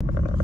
you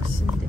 максимум.